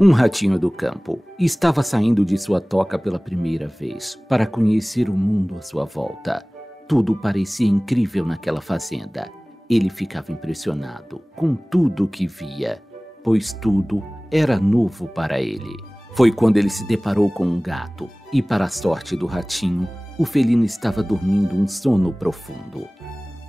Um ratinho do campo estava saindo de sua toca pela primeira vez para conhecer o mundo à sua volta. Tudo parecia incrível naquela fazenda. Ele ficava impressionado com tudo o que via, pois tudo era novo para ele. Foi quando ele se deparou com um gato e, para a sorte do ratinho, o felino estava dormindo um sono profundo.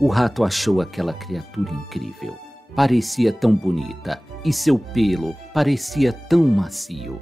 O rato achou aquela criatura incrível. Parecia tão bonita e seu pelo parecia tão macio.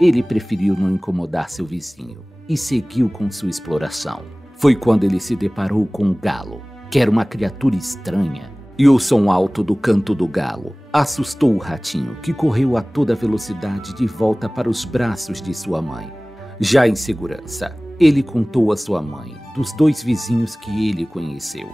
Ele preferiu não incomodar seu vizinho e seguiu com sua exploração. Foi quando ele se deparou com o galo, que era uma criatura estranha. E o som alto do canto do galo assustou o ratinho, que correu a toda velocidade de volta para os braços de sua mãe. Já em segurança, ele contou à sua mãe dos dois vizinhos que ele conheceu.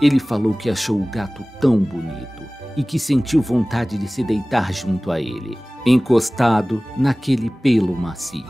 Ele falou que achou o gato tão bonito e que sentiu vontade de se deitar junto a ele, encostado naquele pelo macio,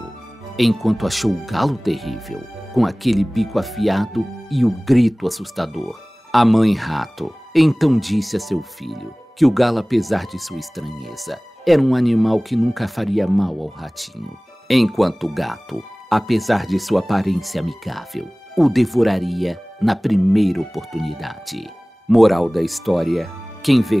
enquanto achou o galo terrível, com aquele bico afiado e o grito assustador. A mãe rato então disse a seu filho que o galo, apesar de sua estranheza, era um animal que nunca faria mal ao ratinho, enquanto o gato, apesar de sua aparência amigável, o devoraria na primeira oportunidade. Moral da história: quem vê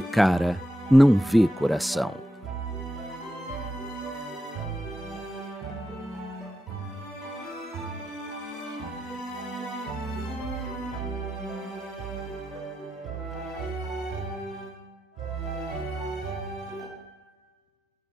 cara não vê coração.